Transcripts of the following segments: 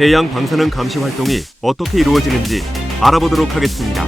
해양 방사능 감시 활동이 어떻게 이루어지는지 알아보도록 하겠습니다.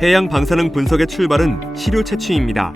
해양 방사능 분석의 출발은 시료 채취입니다.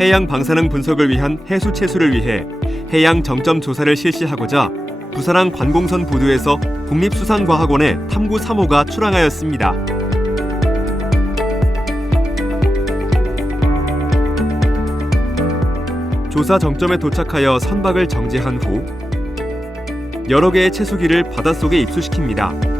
해양 방사능 분석을 위한 해수 채수를 위해 해양 정점 조사를 실시하고자 부산항 관공선 부두에서 국립수산과학원의 탐구 3호가 출항하였습니다. 조사 정점에 도착하여 선박을 정지한 후 여러 개의 채수기를 바닷속에 입수시킵니다.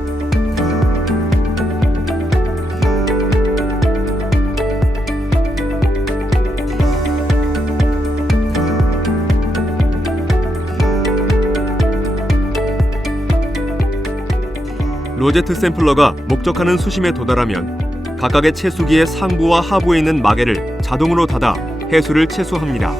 로제트 샘플러가 목적하는 수심에 도달하면 각각의 채수기의 상부와 하부에 있는 마개를 자동으로 닫아 해수를 채수합니다.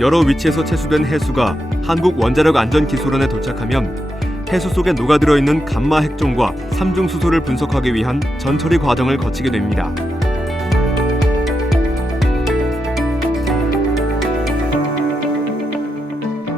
여러 위치에서 채수된 해수가 한국 원자력 안전 기술원에 도착하면 해수 속에 녹아들어 있는 감마 핵종과 삼중 수소를 분석하기 위한 전처리 과정을 거치게 됩니다.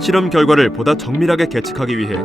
실험 결과를 보다 정밀하게 계측하기 위해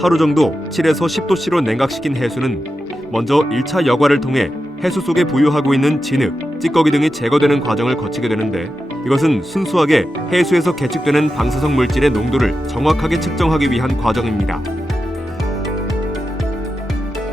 하루 정도 7에서 10도씨로 냉각시킨 해수는 먼저 1차 여과를 통해 해수 속에 보유하고 있는 진흙, 찌꺼기 등이 제거되는 과정을 거치게 되는데 이것은 순수하게 해수에서 계측되는 방사성 물질의 농도를 정확하게 측정하기 위한 과정입니다.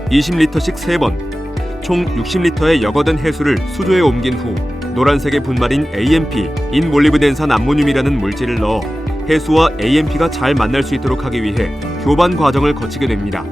20리터씩 3번, 총 60리터의 여과된 해수를 수조에 옮긴 후 노란색의 분말인 AMP, 인몰리브덴산 암모늄이라는 물질을 넣어 해수와 AMP가 잘 만날 수 있도록 하기 위해 교반 과정을 거치게 됩니다.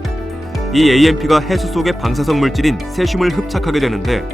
이 AMP가 해수 속의 방사성 물질인 세슘을 흡착하게 되는데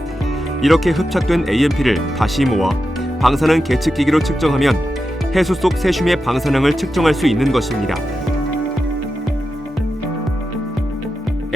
이렇게 흡착된 AMP를 다시 모아 방사능 계측기기로 측정하면 해수 속 세슘의 방사능을 측정할 수 있는 것입니다.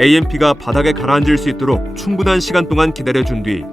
AMP가 바닥에 가라앉을 수 있도록 충분한 시간 동안 기다려준 뒤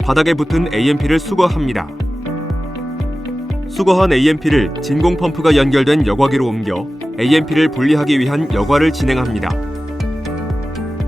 바닥에 붙은 AMP를 수거합니다. 수거한 AMP를 진공 펌프가 연결된 여과기로 옮겨 AMP를 분리하기 위한 여과를 진행합니다.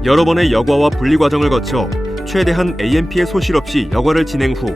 여러 번의 여과와 분리 과정을 거쳐 최대한 AMP의 소실 없이 여과를 진행 후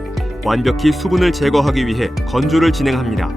완벽히 수분을 제거하기 위해 건조를 진행합니다.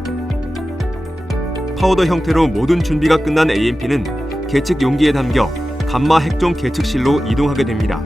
파우더 형태로 모든 준비가 끝난 AMP는 계측 용기에 담겨 감마 핵종 계측실로 이동하게 됩니다.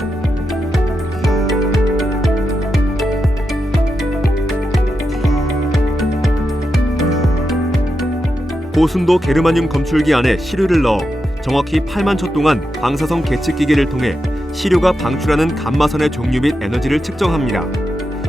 고순도 게르마늄 검출기 안에 시료를 넣어 정확히 8만 초 동안 방사성 계측기기를 통해 시료가 방출하는 감마선의 종류 및 에너지를 측정합니다.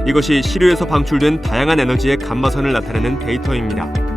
이것이 시료에서 방출된 다양한 에너지의 감마선을 나타내는 데이터입니다.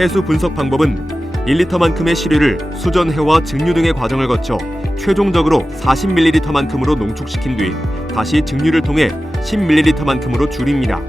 해수 분석 방법은 1리터만큼의 시료를 수전 해와 증류 등의 과정을 거쳐 최종적으로 40ml만큼으로 농축시킨 뒤 다시 증류를 통해 10ml만큼으로 줄입니다.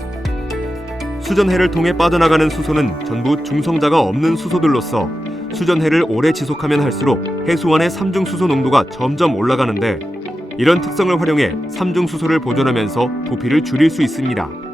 수전해를 통해 빠져나가는 수소는 전부 중성자가 없는 수소들로서 수전해를 오래 지속하면 할수록 해수원의 삼중수소 농도가 점점 올라가는데 이런 특성을 활용해 삼중수소를 보존하면서 부피를 줄일 수 있습니다.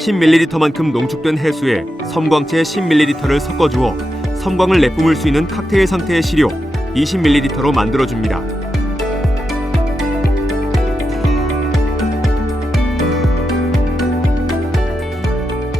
10ml만큼 농축된 해수에 섬광체 10ml를 섞어주어 섬광을 내뿜을 수 있는 칵테일 상태의 시료 20ml로 만들어줍니다.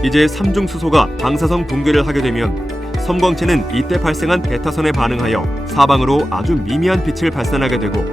이제 삼중수소가 방사성 붕괴를 하게 되면 섬광체는 이때 발생한 베타선에 반응하여 사방으로 아주 미미한 빛을 발산하게 되고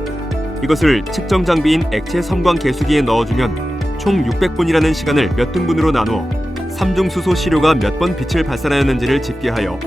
이것을 측정 장비인 액체 섬광 계수기에 넣어주면 총 600분이라는 시간을 몇 등분으로 나누어 삼중수소 시료가 몇 번 빛을 발산하였는지를 집계하여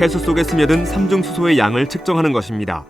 해수 속에 스며든 삼중수소의 양을 측정하는 것입니다.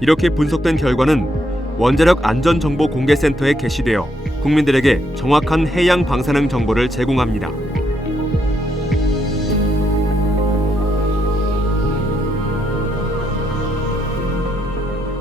이렇게 분석된 결과는 원자력 안전정보공개센터에 게시되어 국민들에게 정확한 해양 방사능 정보를 제공합니다.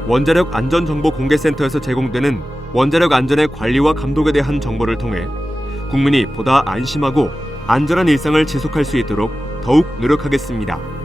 원자력 안전정보공개센터에서 제공되는 원자력 안전의 관리와 감독에 대한 정보를 통해 국민이 보다 안심하고 안전한 일상을 지속할 수 있도록 더욱 노력하겠습니다.